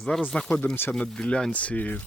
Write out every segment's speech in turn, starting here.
Зараз знаходимося на ділянці,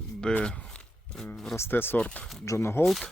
де е, росте сорт John Gold.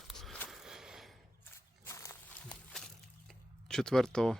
4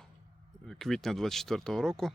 квітня 24 року.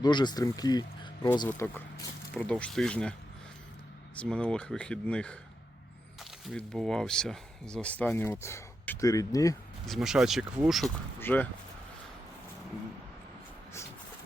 Дуже стрімкий розвиток впродовж тижня з минулих вихідних відбувався за останні от 4 дні. З мишачих вушок вже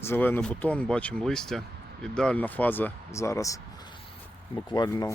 зелений бутон, бачимо листя. Ідеальна фаза зараз. Буквально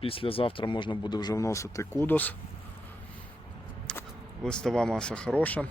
післязавтра можна буде вже вносити кудос. Листова маса хороша.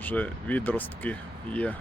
Вже відростки є.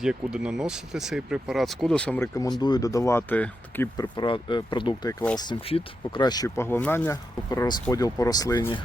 Є куди наносити цей препарат. З кудосом рекомендую додавати такий препарат, е, продукт, як Fit, покращує поглинання, перерозподіл по рослині.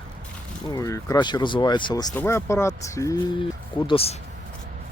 Ну, і краще розвивається листовий апарат і кудос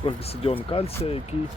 прогесидіон кальція, який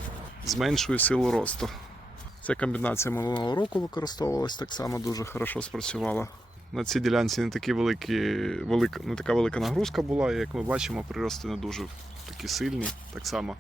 зменшує силу росту. Ця комбінація минулого року використовувалась так само дуже хорошо спрацювала. На цій ділянці не, такі великі, велика, не така велика нагрузка була, і як ми бачимо, прирости не дуже такі сильні. Так само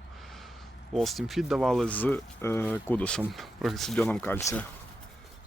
Волстім Fit давали з е, кудосом, прогесидіоном кальція.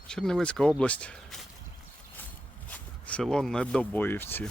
Чернівецька область, село Недобоївці.